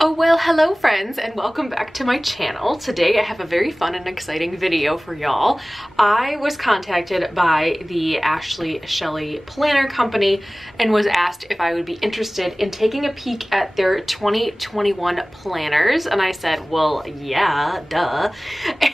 Oh well, hello friends and welcome back to my channel. Today I have a very fun and exciting video for y'all. I was contacted by the Ashley Shelly Planner Company and was asked if I would be interested in taking a peek at their 2021 planners and I said, well, yeah, duh.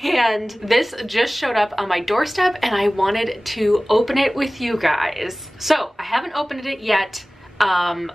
And this just showed up on my doorstep and I wanted to open it with you guys. So I haven't opened it yet. Um,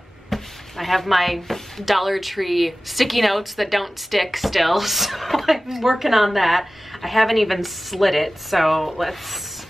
I have my Dollar Tree sticky notes that don't stick still, so I'm working on that. I haven't even slit it, so let's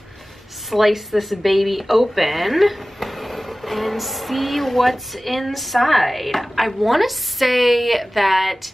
slice this baby open and see what's inside. I want to say that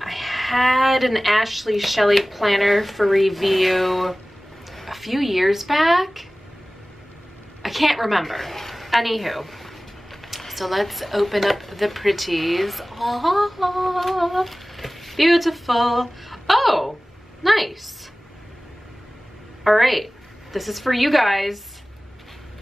I had an Ashley Shelly planner for review a few years back. I can't remember. Anywho, so let's open up the pretties. Oh, beautiful. Oh, nice. All right, this is for you guys.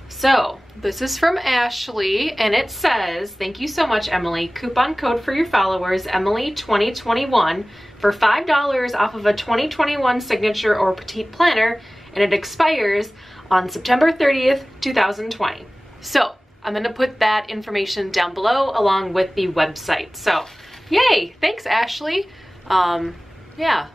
So this is from Ashley and it says, thank you so much, Emily. Coupon code for your followers, Emily 2021 for $5 off of a 2021 signature or petite planner and it expires on September 30th, 2020. So I'm gonna put that information down below along with the website. So yay, thanks Ashley. Um, yeah,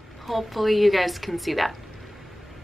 hopefully you guys can see that.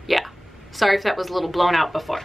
Yeah, sorry if that was a little blown out before.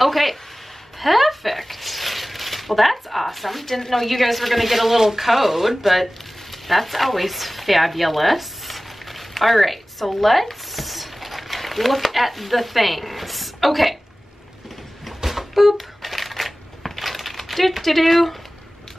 Okay, perfect. Well, that's awesome. Didn't know you guys were gonna get a little code, but that's always fabulous. All right, so let's look at the things. Okay, boop. Do, do, do.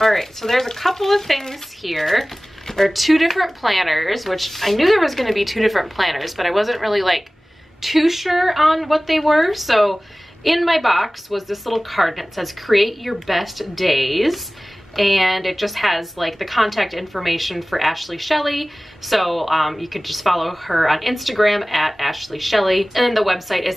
All right, so there's a couple of things here. There are two different planners, which I knew there was gonna be two different planners, but I wasn't really like too sure on what they were. So in my box was this little card it says create your best days and it just has like the contact information for Ashley Shelly. So um, you could just follow her on Instagram at Ashley Shelly. And the website is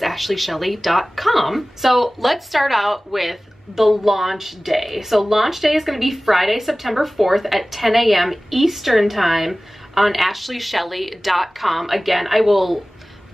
ashleyshelly.com. So let's start out with the launch day. So launch day is going to be Friday, September 4th at 10 a.m. Eastern time on ashleyshelly.com. Again, I will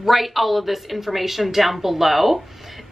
write all of this information down below.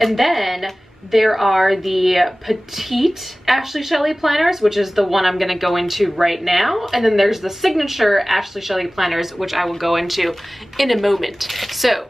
And then there are the petite Ashley Shelly planners, which is the one I'm going to go into right now. And then there's the signature Ashley Shelly planners, which I will go into in a moment. So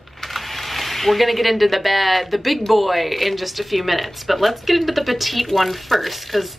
we're gonna get into the bed, the big boy in just a few minutes, but let's get into the petite one first because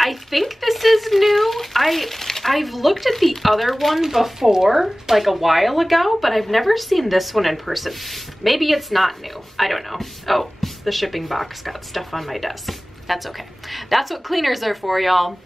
I think this is new. I, I've looked at the other one before, like a while ago, but I've never seen this one in person. Maybe it's not new. I don't know. Oh, the shipping box got stuff on my desk. That's okay. That's what cleaners are for, y'all.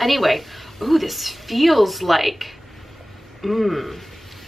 Anyway, ooh, this feels like, mmm,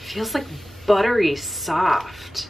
feels like buttery soft.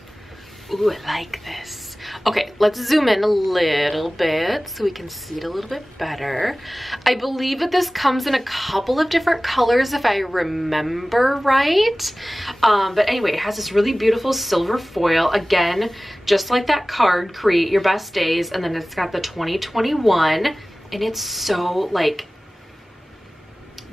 Ooh, I like this. Okay, let's zoom in a little bit so we can see it a little bit better. I believe that this comes in a couple of different colors if I remember right. Um, but anyway, it has this really beautiful silver foil. Again, just like that card, create your best days. And then it's got the 2021 and it's so like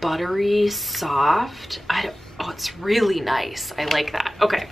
buttery soft. I don't, oh, it's really nice. I like that. Okay.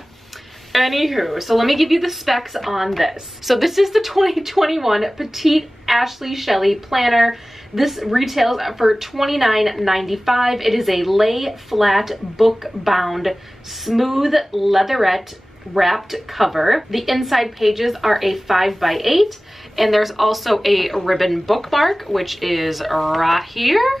Anywho, so let me give you the specs on this. So this is the 2021 Petite Ashley Shelly Planner. This retails for $29.95. It is a lay flat book bound smooth leatherette wrapped cover. The inside pages are a 5 by 8 and there's also a ribbon bookmark which is right here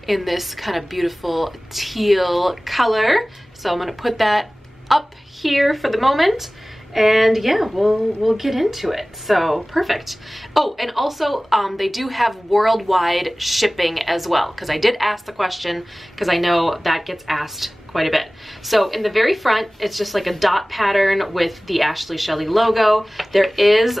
in this kind of beautiful teal color. So I'm going to put that up here for the moment and yeah we'll we'll get into it. So perfect. Oh and also um, they do have worldwide shipping as well because I did ask the question because I know that gets asked quite a bit. So in the very front it's just like a dot pattern with the Ashley Shelly logo. There is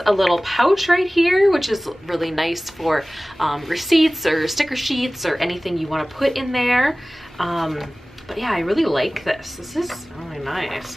a little pouch right here which is really nice for um, receipts or sticker sheets or anything you want to put in there. Um, but yeah I really like this. This is really nice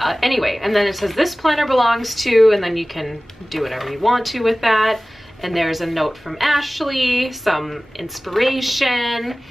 uh, anyway, and then it says this planner belongs to, and then you can do whatever you want to with that. And there's a note from Ashley, some inspiration.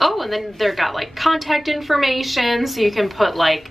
oh, and then they've got like contact information. So you can put like,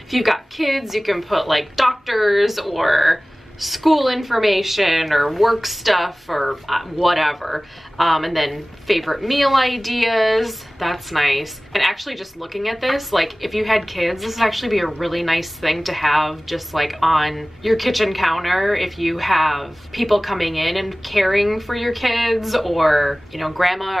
if you've got kids, you can put like doctors or school information or work stuff or uh, whatever. Um, and then favorite meal ideas, that's nice. And actually just looking at this, like if you had kids, this would actually be a really nice thing to have just like on your kitchen counter if you have people coming in and caring for your kids or, you know, grandma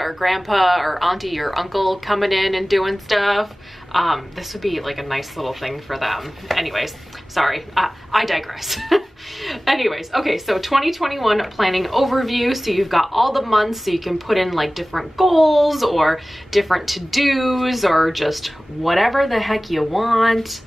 or grandpa or auntie or uncle coming in and doing stuff. Um, this would be like a nice little thing for them. Anyways, sorry, uh, I digress. Anyways, okay, so 2021 planning overview. So you've got all the months so you can put in like different goals or different to-dos or just whatever the heck you want.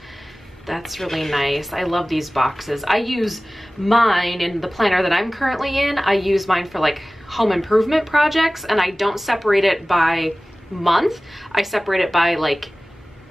That's really nice. I love these boxes. I use mine in the planner that I'm currently in. I use mine for like home improvement projects and I don't separate it by month. I separate it by like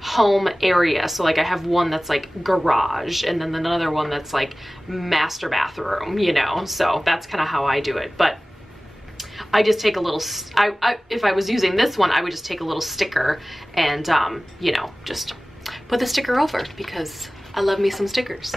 home area. So like I have one that's like garage and then another one that's like master bathroom, you know? So that's kind of how I do it. But I just take a little, I, I, if I was using this one, I would just take a little sticker and, um, you know, just put the sticker over because I love me some stickers.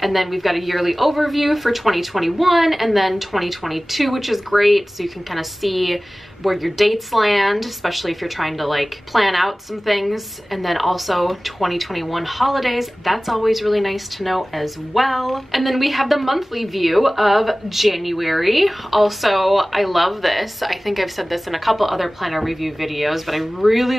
And then we've got a yearly overview for 2021 and then 2022, which is great. So you can kind of see where your dates land, especially if you're trying to like plan out some things. And then also 2021 holidays, that's always really nice to know as well. And then we have the monthly view of January. Also, I love this. I think I've said this in a couple other planner review videos, but I really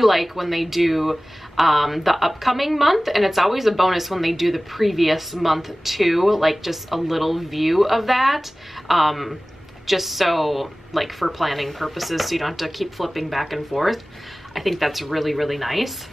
like when they do um, the upcoming month and it's always a bonus when they do the previous month too, like just a little view of that. Um, just so like for planning purposes so you don't have to keep flipping back and forth. I think that's really, really nice.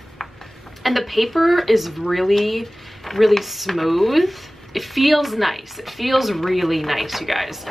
And the paper is really, really smooth. It feels nice. It feels really nice, you guys.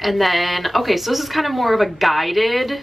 And then, okay, so this is kind of more of a guided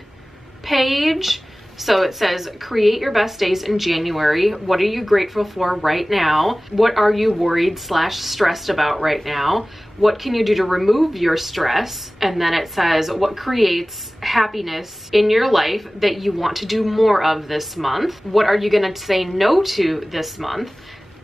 page. So it says, create your best days in January. What are you grateful for right now? What are you worried slash stressed about right now? What can you do to remove your stress? And then it says, what creates happiness in your life that you want to do more of this month? What are you gonna say no to this month?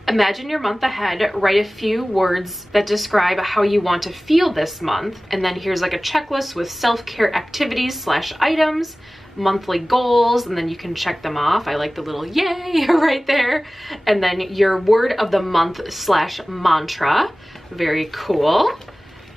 Imagine your month ahead, write a few words that describe how you want to feel this month. And then here's like a checklist with self-care activities slash items monthly goals and then you can check them off. I like the little yay right there. And then your word of the month slash mantra. Very cool.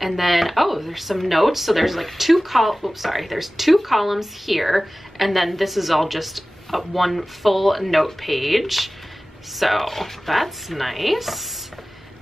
And then, oh, there's some notes. So there's like two col, oops, sorry. There's two columns here. And then this is all just one full note page. So that's nice.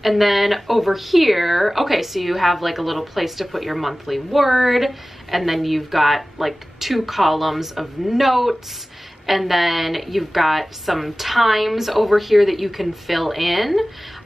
And then over here, okay, so you have like a little place to put your monthly word and then you've got like two columns of notes and then you've got some times over here that you can fill in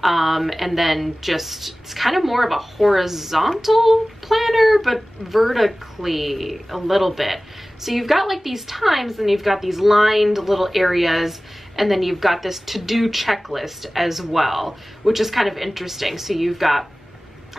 um, and then just it's kind of more of a horizontal planner but vertically a little bit. So you've got like these times and you've got these lined little areas and then you've got this to-do checklist as well which is kind of interesting. So you've got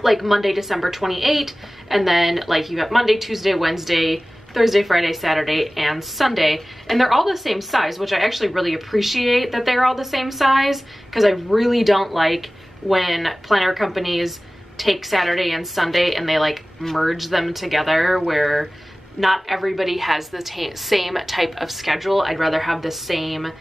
like Monday, December 28, and then like you got Monday, Tuesday, Wednesday, Thursday, Friday, Saturday, and Sunday. And they're all the same size, which I actually really appreciate that they're all the same size because I really don't like when planner companies take Saturday and Sunday and they like merge them together where not everybody has the same type of schedule. I'd rather have the same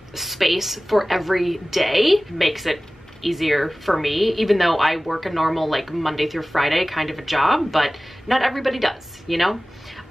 space for every day. Makes it easier for me, even though I work a normal like Monday through Friday kind of a job, but not everybody does, you know?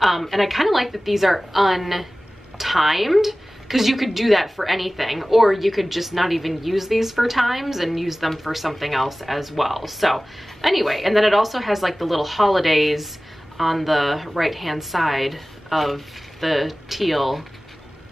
Um, and I kind of like that these are untimed because you could do that for anything or you could just not even use these for times and use them for something else as well. So anyway, and then it also has like the little holidays on the right hand side of the teal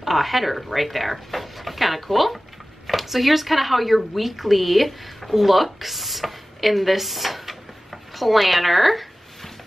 uh, header right there. Kind of cool. So here's kind of how your weekly looks in this planner.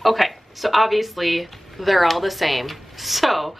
Okay, so obviously they're all the same. So,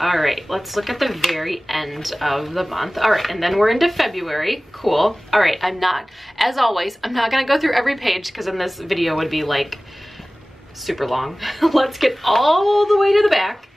all right, let's look at the very end of the month. All right, and then we're into February. Cool. All right, I'm not, as always, I'm not gonna go through every page because then this video would be like super long. let's get all the way to the back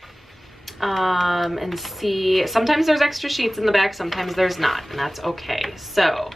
um, and see. Sometimes there's extra sheets in the back, sometimes there's not, and that's okay. So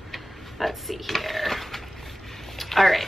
let's see here. All right.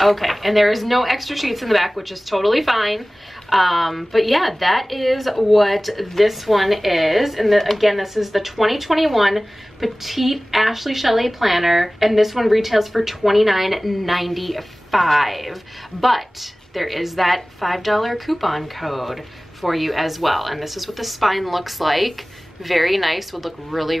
Okay, and there is no extra sheets in the back, which is totally fine. Um, but yeah, that is what this one is. And the, again, this is the 2021 Petite Ashley Shelly Planner. And this one retails for $29.95. But there is that $5 coupon code for you as well. And this is what the spine looks like. Very nice, would look really,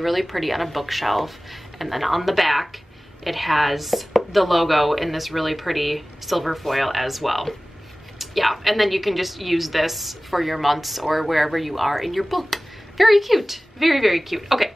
really pretty on a bookshelf. And then on the back, it has the logo in this really pretty silver foil as well. Yeah, and then you can just use this for your months or wherever you are in your book. Very cute, very, very cute. Okay,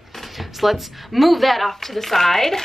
so let's move that off to the side.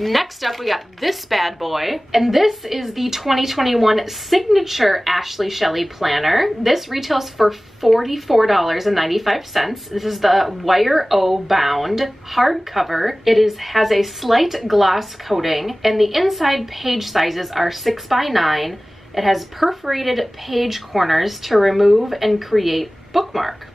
Next up, we got this bad boy, and this is the 2021 Signature Ashley Shelly Planner. This retails for $44.95. This is the Wire O bound hardcover. It is has a slight gloss coating, and the inside page sizes are 6 by 9 It has perforated page corners to remove and create bookmark,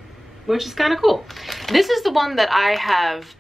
which is kind of cool. This is the one that I have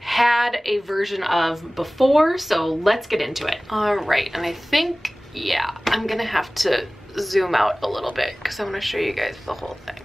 had a version of before, so let's get into it. All right, and I think, yeah, I'm gonna have to zoom out a little bit because I wanna show you guys the whole thing.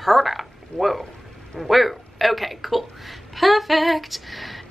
Hold on, whoa, whoa, okay, cool, perfect.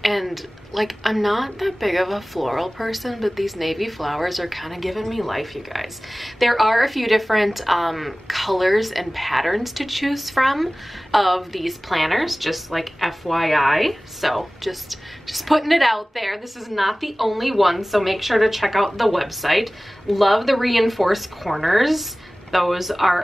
And like, I'm not that big of a floral person, but these navy flowers are kind of giving me life, you guys. There are a few different um, colors and patterns to choose from of these planners, just like FYI. So just, just putting it out there. This is not the only one, so make sure to check out the website. Love the reinforced corners. Those are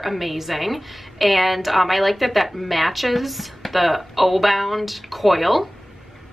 amazing. And um, I like that that matches the O-bound coil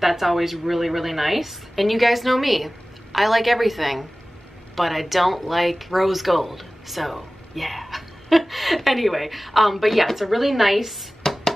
that's always really, really nice. And you guys know me. I like everything, but I don't like rose gold. So yeah. anyway, um, but yeah, it's a really nice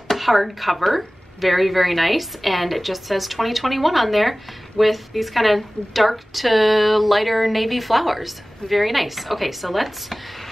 hardcover. Very, very nice. And it just says 2021 on there with these kind of dark to lighter navy flowers. Very nice. Okay, so let's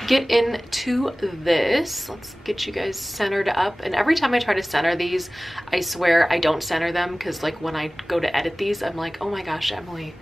get into this. Let's get you guys centered up. And every time I try to center these, I swear I don't center them because like when I go to edit these, I'm like, oh my gosh, Emily,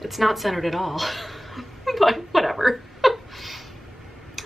it's not centered at all. but whatever.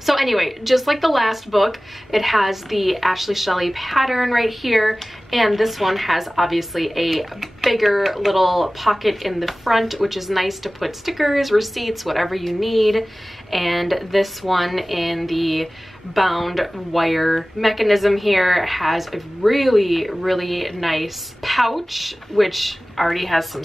So anyway, just like the last book, it has the Ashley Shelly pattern right here, and this one has obviously a bigger little pocket in the front, which is nice to put stickers, receipts, whatever you need. And this one in the bound wire mechanism here has a really, really nice pouch, which already has some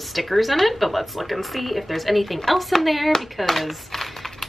stickers in it, but let's look and see if there's anything else in there because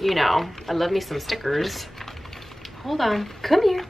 you know, I love me some stickers. Hold on, come here.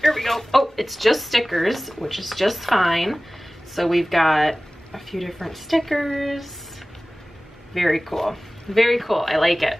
Here we go. Oh, it's just stickers, which is just fine. So we've got a few different stickers. Very cool. Very cool. I like it.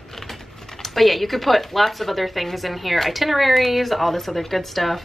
But yeah, you could put lots of other things in here. Itineraries, all this other good stuff.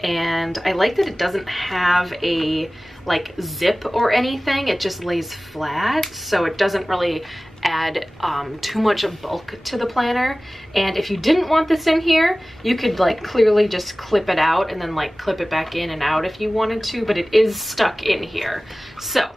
And I like that it doesn't have a like zip or anything. It just lays flat. So it doesn't really add um, too much of bulk to the planner. And if you didn't want this in here, you could like clearly just clip it out and then like clip it back in and out if you wanted to, but it is stuck in here. So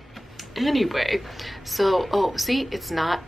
anyway, so, oh, see, it's not,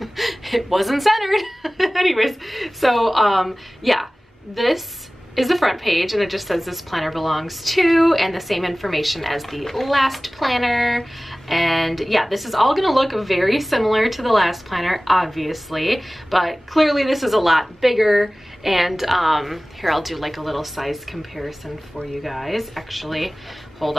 it wasn't centered. Anyways, so um, yeah, this is the front page and it just says this planner belongs to and the same information as the last planner and yeah this is all gonna look very similar to the last planner obviously but clearly this is a lot bigger. And um here I'll do like a little size comparison for you guys. Actually hold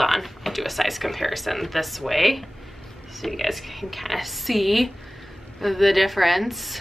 on. I'll do a size comparison this way so you guys can kind of see the difference.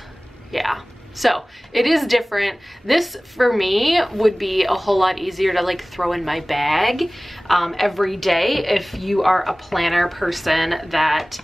Yeah so it is different. This for me would be a whole lot easier to like throw in my bag um, every day if you are a planner person that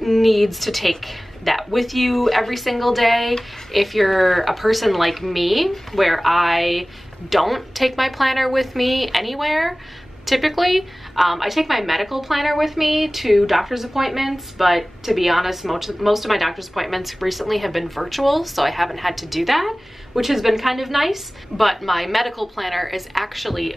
needs to take that with you every single day. If you're a person like me where I don't take my planner with me anywhere, typically. Um, I take my medical planner with me to doctor's appointments, but to be honest, most, most of my doctor's appointments recently have been virtual, so I haven't had to do that, which has been kind of nice. But my medical planner is actually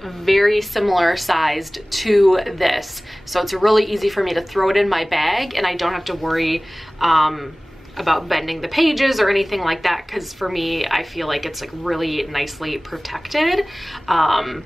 very similar sized to this. So it's really easy for me to throw it in my bag and I don't have to worry um, about bending the pages or anything like that because for me I feel like it's like really nicely protected um,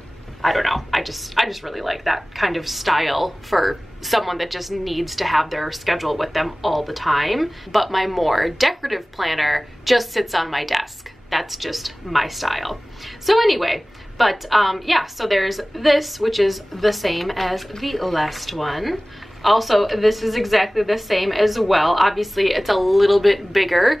I don't know. I just I just really like that kind of style for someone that just needs to have their schedule with them all the time. But my more decorative planner just sits on my desk. That's just my style. So anyway but um, yeah so there's this which is the same as the last one. Also, this is exactly the same as well. Obviously, it's a little bit bigger,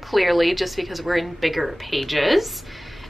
clearly, just because we're in bigger pages.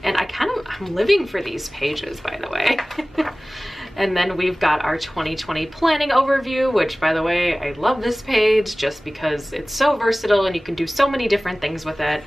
And I kind of, I'm living for these pages, by the way. and then we've got our 2020 planning overview, which by the way, I love this page just because it's so versatile and you can do so many different things with it.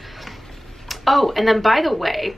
Oh, and then by the way,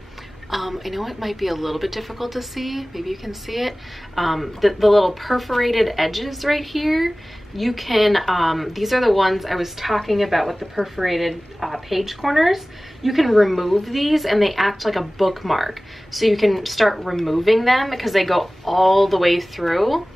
um, I know it might be a little bit difficult to see. Maybe you can see it. Um, the, the little perforated edges right here, you can, um, these are the ones I was talking about with the perforated uh, page corners. You can remove these and they act like a bookmark. So you can start removing them because they go all the way through.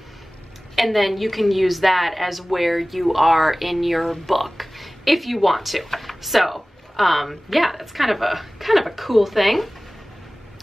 And then you can use that as where you are in your book if you want to. So um, yeah, that's kind of a kind of a cool thing.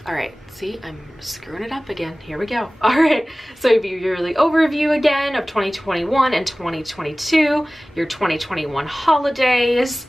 All right, see, I'm screwing it up again. Here we go. All right, so your yearly overview again of 2021 and 2022, your 2021 holidays.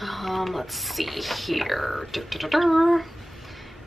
Um, let's see here.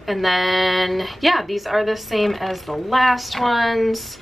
And then, yeah, these are the same as the last ones.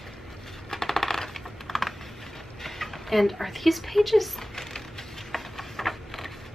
And are these pages?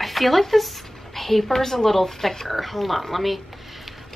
I feel like this paper's a little thicker. Hold on, let me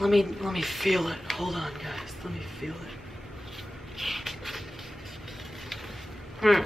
let me, let me feel it. Hold on, guys. Let me feel it. Hmm.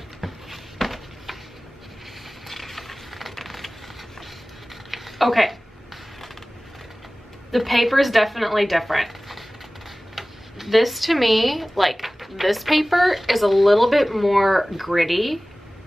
Okay. The paper is definitely different. This to me, like this paper is a little bit more gritty.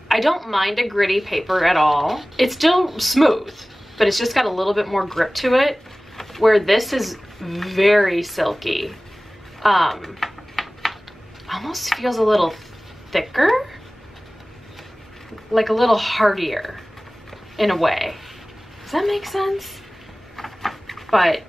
I don't mind a gritty paper at all. It's still smooth, but it's just got a little bit more grip to it where this is very silky. Um, almost feels a little thicker, like a little hardier in a way. Does that make sense? But,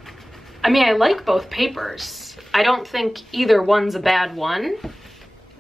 I mean, I like both papers. I don't think either one's a bad one.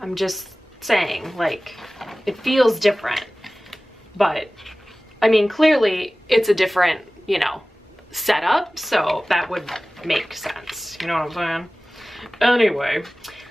I'm just saying, like, it feels different. But, I mean, clearly it's a different, you know, setup, so that would make sense. You know what I'm saying? Anyway,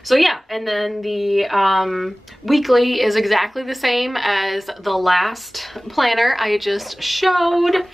so yeah, and then the um, weekly is exactly the same as the last planner I just showed,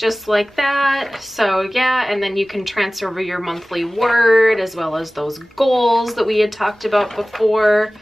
just like that. So yeah, and then you can transfer over your monthly word as well as those goals that we had talked about before,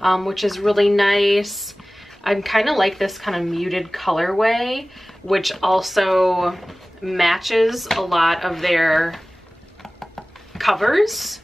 um, which is really nice. I kind of like this kind of muted colorway, which also matches a lot of their covers,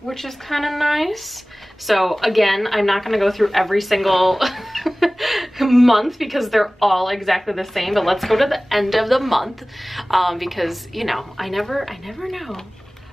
which is kind of nice. So again, I'm not gonna go through every single month because they're all exactly the same, but let's go to the end of the month um, because, you know, I never, I never know.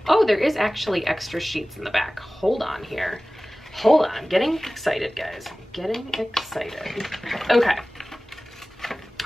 Oh, there is actually extra sheets in the back. Hold on here. Hold on, getting excited, guys. Getting excited. Okay.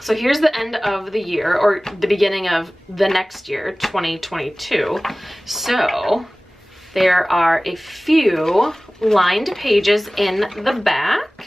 So here's the end of the year or the beginning of the next year, 2022. So there are a few lined pages in the back.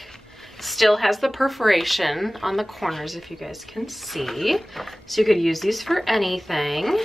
Still has the perforation on the corners if you guys can see. So you could use these for anything.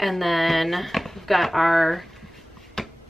And then we've got our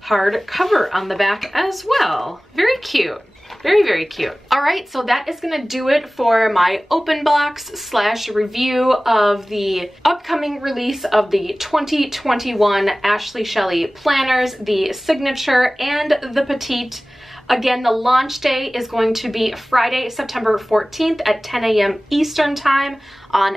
hard cover on the back as well. Very cute. Very, very cute. All right, so that is gonna do it for my open box slash review of the upcoming release of the 2021 Ashley Shelly planners, the signature and the petite. Again, the launch day is going to be Friday, September 14th at 10 a.m. Eastern Time on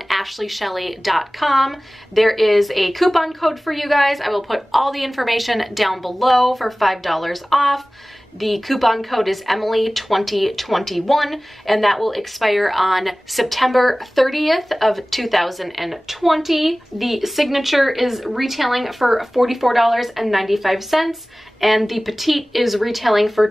ashleyshelly.com. There is a coupon code for you guys. I will put all the information down below for $5 off. The coupon code is Emily2021 and that will expire on September 30th of 2020. The signature is retailing for $44.95 and the petite is retailing for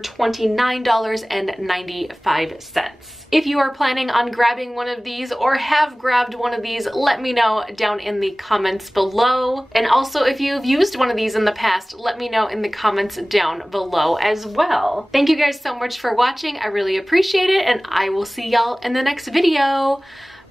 $29.95. If you are planning on grabbing one of these or have grabbed one of these, let me know down in the comments below. And also if you've used one of these in the past, let me know in the comments down below as well. Thank you guys so much for watching. I really appreciate it and I will see y'all in the next video.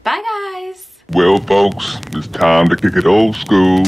Bye guys. Well folks, it's time to kick it old school.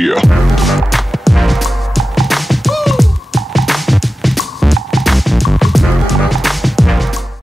Yeah.